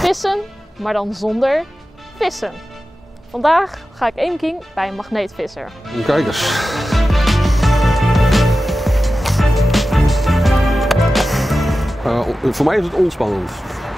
Vissen, maar dan zonder vissen. Vandaag ga ik één king bij een magneetvisser. Kijk eens. Eh, voor mij is het ontspannend.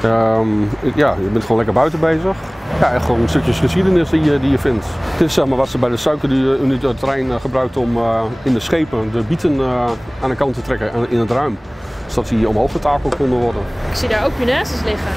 Ehm, ja, je bent gewoon lekker buiten bezig. Ja, gewoon stukjes geschiedenis die je, die je vindt. Dit is zeg maar wat ze bij de suikerunie-terrein uh, gebruikt om uh, in de schepen de bieten uh, aan de kant te trekken in het ruim. Zodat die omhoog getakeld konden worden. Ik zie daar ook punaises liggen.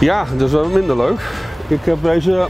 Ja, dat is wel minder leuk. Ik heb deze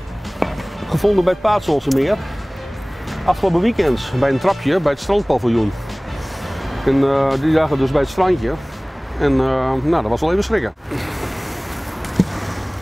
gevonden bij het Paatsolse Afgelopen weekend bij een trapje bij het strandpaviljoen. En die lagen dus bij het strandje. En nou, dat was wel even schrikken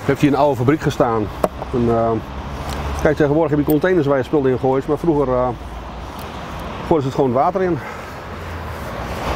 heeft hier een oude fabriek gestaan. En, uh, kijk, tegenwoordig heb je containers waar je spullen in gooit, maar vroeger uh, gooiden ze het gewoon water in.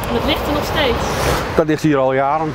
En het ligt er nog steeds? Dat ligt hier al jaren.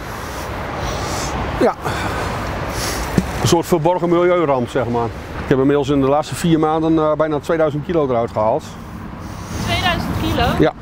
Ja. Een soort verborgen milieuramp, zeg maar. Ik heb inmiddels in de laatste vier maanden uh, bijna 2000 kilo eruit gehaald. 2000 kilo? Ja,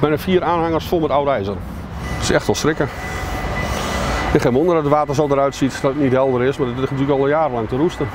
bijna vier aanhangers vol met oud ijzer. Dat is echt wel schrikken. Ik geen wonder dat het water zo eruit ziet, dat het niet helder is, maar het ligt natuurlijk al jarenlang te roesten.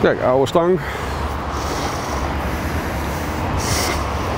Kijk, oude stang.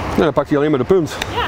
Nou, dan pak je alleen maar de punt. Ja.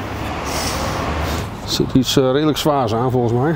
Er zit iets uh, redelijk zwaars aan volgens mij.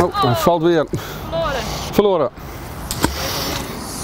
Oh, oh. hij valt weer. Verloren. Verloren.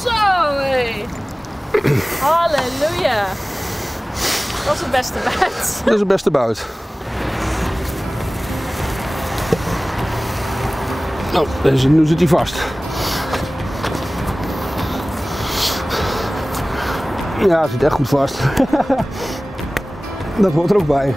Zo hé. Halleluja. Dat is de beste buit. Dat is de beste buit. Nou, deze, nu zit hij vast. Ja, hij zit echt goed vast. Dat hoort er ook bij.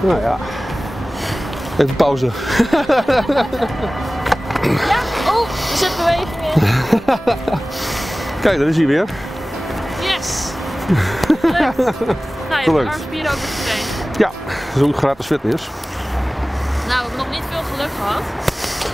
Nou ja. Even pauze. Ja, oh, er zit beweging in. Kijk, daar is hij weer. Yes. Gelukt. Nou, je hebt armspieren ook weer getraind. Ja, ook gratis fitness. Nou, we hebben nog niet veel geluk gehad.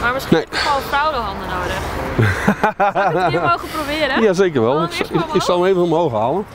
Maar misschien nee. heb je gewoon vrouwenhanden nodig. Zou ik het hier mogen proberen? Ja, zeker wel. Ik, ik, ik, zal hem even omhoog halen.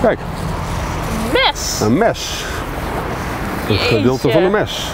Kijk. Een mes. Een mes. Een gedeelte van een mes.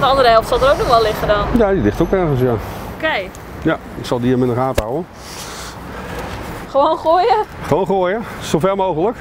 De andere helft zal er ook nog wel liggen dan? Ja, die ligt ook ergens, ja. Oké. Okay. Ja, ik zal die hem in de gaten houden. Gewoon gooien? Gewoon gooien, zover mogelijk.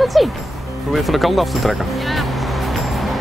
Gaan het zien. Probeer van de kant af te trekken. Ja.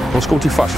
Anders komt hij vast.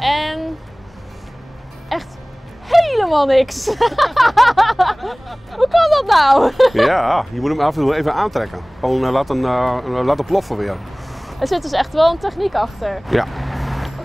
En echt helemaal niks. Hoe kan dat nou? ja, je moet hem af en toe even aantrekken. Gewoon laten, uh, laten ploffen weer. Er zit dus echt wel een techniek achter. Ja.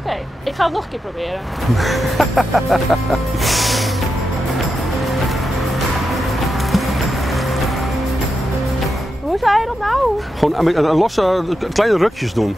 Oké, okay, ik ga het nog een keer proberen. Hoe zei je dat nou? Gewoon losse kleine rukjes doen.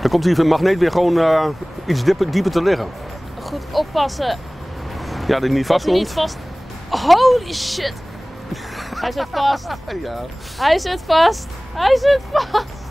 Dan komt die magneet weer gewoon uh, iets dieper, dieper te liggen. Goed oppassen. Ja, dat hij niet vast komt. niet vast. Holy shit! Hij zit vast. Ja. Hij zit vast. Hij zit vast.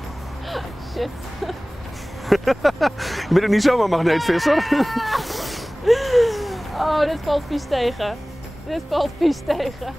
Shit. Je bent ook niet zomaar magneetvisser. Oh, dit valt vies tegen. Dit valt vies tegen.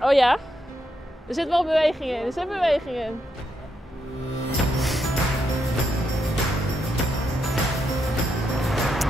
Oh ja? Er zit wel beweging in. Er zit beweging in.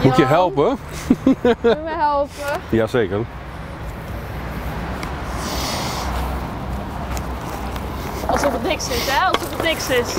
Moet je helpen? Moet me helpen? Jazeker. Alsof het niks is, hè? Alsof het niks is.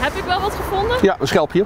Heb ik wel wat gevonden? Ja, een schelpje.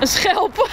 Een schelp?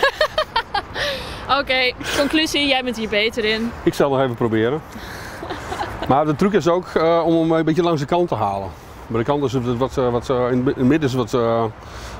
Oké, okay, conclusie, jij bent hier beter in. Ik zal nog even proberen. maar de truc is ook uh, om hem een beetje langs de kant te halen. Bij de kant is het wat, eh, wat, uh, in het midden is wat, uh,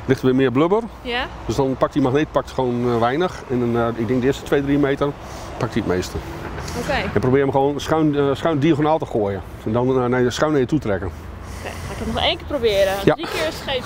ligt weer meer blubber. Ja. Dus dan pakt die magneet pakt gewoon weinig. En dan, ik denk de eerste 2, 3 meter pakt hij het meeste. Oké. Okay. En probeer hem gewoon schuin, schuin diagonaal te gooien. En dan naar, schuin naar je toe trekken. Ik het nog één keer proberen. Drie keer scheef.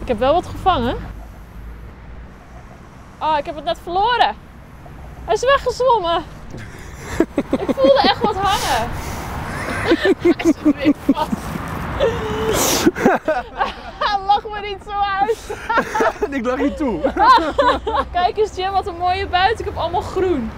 Ik heb wel wat gevangen. Oh, ik heb het net verloren. Hij is weggezwommen. ik voelde echt wat hangen. Hij is vast. Lach me niet zo uit. ik lag niet toe. Kijk eens Jim, wat een mooie buit. Ik heb allemaal groen.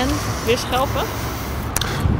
en weer schelpen.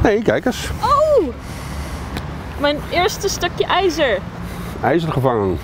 Nee, kijk eens. Oh! Mijn eerste stukje ijzer. IJzer gevangen.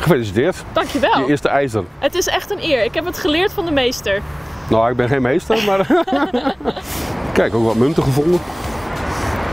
Gefeliciteerd. Dankjewel. Je eerste ijzer. Het is echt een eer. Ik heb het geleerd van de meester. Nou, ik ben geen meester, maar... Kijk, ook wat munten gevonden.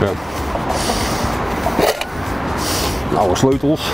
Ja. Oude sleutels.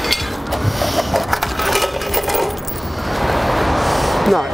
Nou,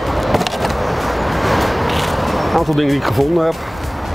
een aantal dingen die ik gevonden heb.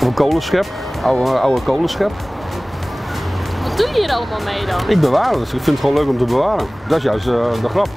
Of een kolenschep, oude, oude kolenschep. Wat doe je hier allemaal mee dan? Ik bewaar het, dus ik vind het gewoon leuk om te bewaren. Dat is juist eh, de grap.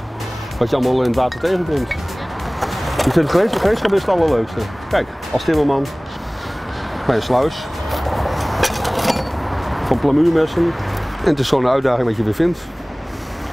Wat je allemaal in het water tegenkomt. Ik vind het gereedschap, is het allerleukste. Kijk, als timmerman bij een sluis. Van plamuurmessen. En het is een uitdaging wat je weer vindt.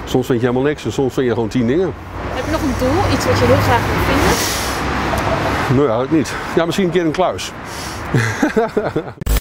Soms vind je helemaal niks en soms vind je gewoon tien dingen. Heb je nog een doel? Iets wat je heel graag wil vinden? Nou ja, niet. Ja, misschien een keer een kluis.